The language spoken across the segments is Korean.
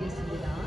있습니다.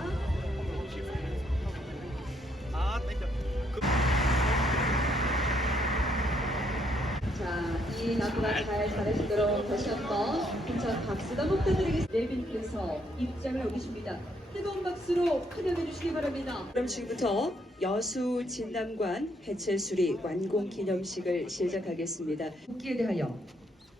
자, 이 나무가 잘 자라시도록 다시 한번 힘찬 박수가 부탁드리겠습니다. 내빈께서 입장을 옮기십니다. 뜨거운 박수로 환영해 주시기 바랍니다. 그럼 지금부터 여수 진남관 해체 수리 완공 기념식을 시작하겠습니다. 국기에 대하여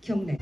경례.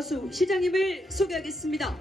여수 시장님을 소개하겠습니다.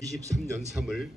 23년 3월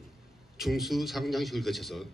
중수 상장식을 거쳐서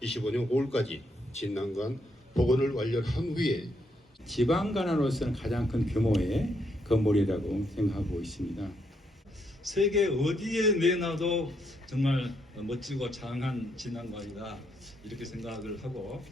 25년 5월까지 진난관 복원을 완료한 후에 지방관으로서는 가장 큰 규모의 건물이라고 생각하고 있습니다. 세계 어디에 내놔도 정말 멋지고 장한 진앙관이다 이렇게 생각을 하고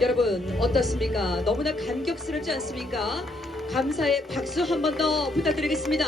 여러분 어떻습니까? 너무나 감격스럽지 않습니까? 감사의 박수 한 번 더 부탁드리겠습니다.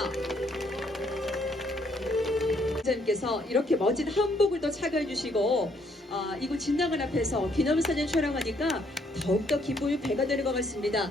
기자님께서 이렇게 멋진 한복을 또 착용해 주시고 아, 이곳 진당관 앞에서 기념사진 촬영하니까 더욱더 기쁨이 배가 되는 것 같습니다.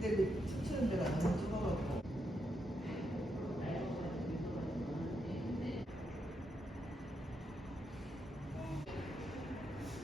근데 그 춤추는 데가 너무 좁아갖고.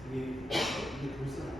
이게, 이게 돌산